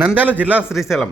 నంద్యాల జిల్లా శ్రీశైలం.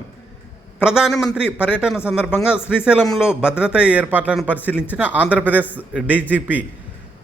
ప్రధానమంత్రి పర్యటన సందర్భంగా శ్రీశైలంలో భద్రతా ఏర్పాట్లను పరిశీలించిన ఆంధ్రప్రదేశ్ డీజీపీ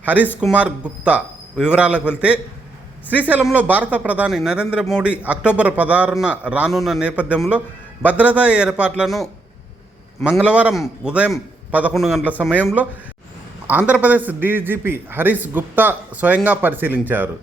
హరీష్ కుమార్ గుప్తా వివరాలకు వెళ్తే శ్రీశైలంలో భారత ప్రధాని నరేంద్ర మోడీ అక్టోబర్ పదహారున రానున్న నేపథ్యంలో భద్రతా ఏర్పాట్లను మంగళవారం ఉదయం పదకొండు గంటల సమయంలో ఆంధ్రప్రదేశ్ డీజీపీ హరీష్ గుప్తా స్వయంగా పరిశీలించారు.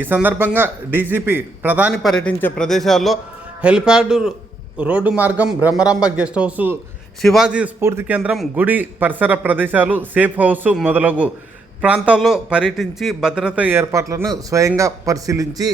ఈ సందర్భంగా డీజీపీ ప్రధాని పర్యటించే ప్రదేశాల్లో హెలిప్యాడ్ రోడ్డు మార్గం బ్రహ్మరాంబ గెస్ట్ హౌస్ శివాజీ స్ఫూర్తి కేంద్రం గుడి పరిసర ప్రదేశాలు సేఫ్ హౌస్ మొదలగు ప్రాంతాల్లో పర్యటించి భద్రతా ఏర్పాట్లను స్వయంగా పరిశీలించి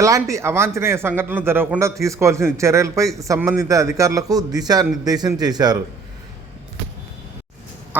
ఎలాంటి అవాంఛనీయ సంఘటనలు జరగకుండా తీసుకోవాల్సిన చర్యలపై సంబంధిత అధికారులకు దిశానిర్దేశం చేశారు.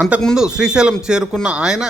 అంతకుముందు శ్రీశైలం చేరుకున్న ఆయన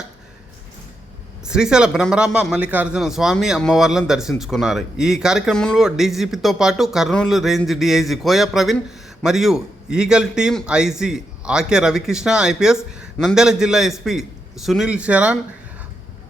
శ్రీశైల బ్రహ్మరాంబ మల్లికార్జున స్వామి అమ్మవార్లను దర్శించుకున్నారు. ఈ కార్యక్రమంలో డీజీపీతో పాటు కర్నూలు రేంజ్ డీఐజీ కోయా ప్రవీణ్ మరియు eagle team IG Ake Ravikrishna IPS Nandyal జిల్లా ఎస్పీ సునీల్ శరణ్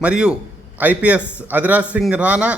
మరియు IPS Adiraj Singh Rana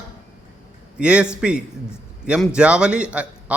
ASP M Javali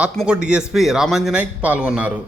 Atmakur DSP Ramanjanayak పాల్గొన్నారు.